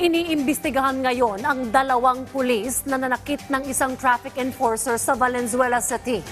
Iniimbestigahan ngayon ang dalawang pulis na nanakit ng isang traffic enforcer sa Valenzuela City.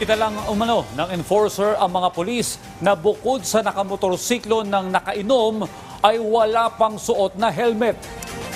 Italang umano ng enforcer ang mga pulis na bukod sa nakamotorsiklo ng nakainom ay wala pang suot na helmet.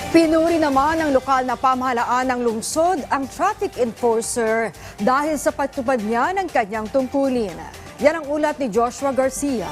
Pinuri naman ng lokal na pamahalaan ng lungsod ang traffic enforcer dahil sa pagtupad niya ng kanyang tungkulin. Yan ang ulat ni Joshua Garcia.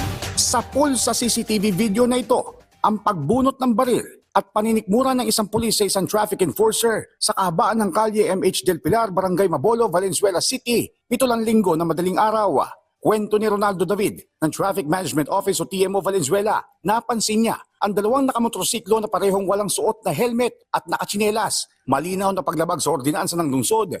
Sa pool sa CCTV video na ito, ang pagbunot ng baril at paninikmura ng isang pulis sa isang traffic enforcer sa kahabaan ng kalye MH Del Pilar, Barangay Mabolo, Valenzuela City, ito lang linggo na madaling araw. Kwento ni Ronaldo David ng Traffic Management Office o TMO Valenzuela, napansin niya ang dalawang nakamotorsiklo na parehong walang suot na helmet at nakatsinelas. Malinaw na paglabag sa ordinansa ng lungsod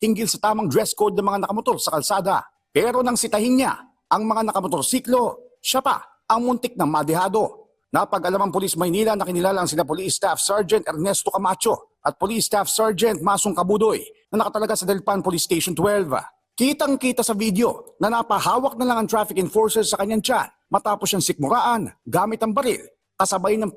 hinggil sa tamang dress code ng mga nakamotor sa kalsada. Pero nang sitahin niya ang mga nakamotorsiklo, siya pa ang muntik ng madehado. Napag-alam ang Police Maynila na kinilalang sina Police Staff Sergeant Ernesto Camacho at Police Staff Sergeant Masong Kabudoy na nakatalaga sa Delpan Police Station 12. Kitang-kita sa video na napahawak na lang ang traffic enforcer sa kanyang tiyan matapos siyang sikmuraan gamit ang baril kasabay ng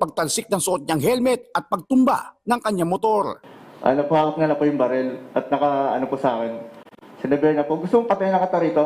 pagtalsik ng suot niyang helmet at pagtumba ng kanyang motor. Ano po, hawak nga na po yung baril at naka, ano po sa akin. Sinabi na po, gusto mong patayin na kita rito?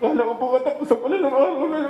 Kala ko po katapusan ko na ng araw na.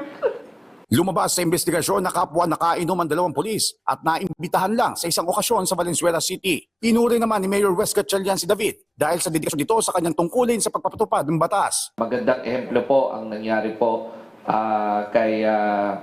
Lumabas sa investigasyon na kapwa nakainom ang dalawang polis at naimbitahan lang sa isang okasyon sa Valenzuela City. Pinuri naman ni Mayor Wes Gatchalian si David dahil sa dedikasyon nito sa kanyang tungkulin sa pagpapatupad ng batas. Magandang ehemplo po ang nangyari po ah, kay ah,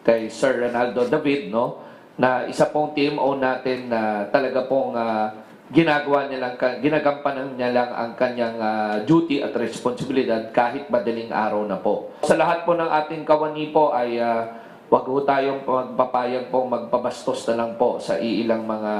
kay Sir Ronaldo David no na isa pong TMO natin na talaga pong ah, ginagawa niya lang ginagampanan niya lang ang kanyang ah, duty at responsibilidad kahit madaling araw na po. Sa lahat po ng ating kawani po ay ah, wag ho tayong magpapayag po magpabastos na lang po sa iilang mga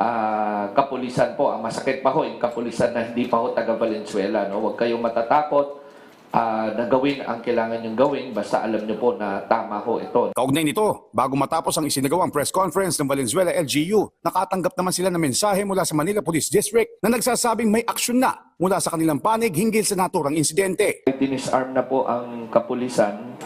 ah, kapulisan po. Ang masakit pa ho, yung kapulisan na hindi pa ho taga Valenzuela. No? Huwag kayong matatakot ah, na gawin ang kailangan yung gawin basta alam niyo po na tama ho ito. Kaugnay nito, bago matapos ang isinagawang press conference ng Valenzuela LGU, nakatanggap naman sila ng mensahe mula sa Manila Police District na nagsasabing may aksyon na mula sa kanilang panig hinggil sa naturang insidente. Dinisarm na po ang kapulisan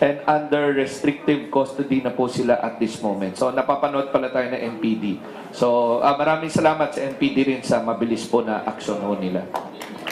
and under restrictive custody na po sila at this moment. So napapanood pala tayo ng NPD. So ah, maraming salamat sa NPD rin sa mabilis po na aksyon ho nila.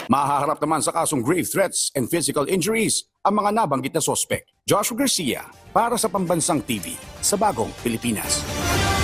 Mahaharap naman sa kasong grave threats and physical injuries ang mga nabanggit na sospek. Joshua Garcia para sa Pambansang TV sa Bagong Pilipinas.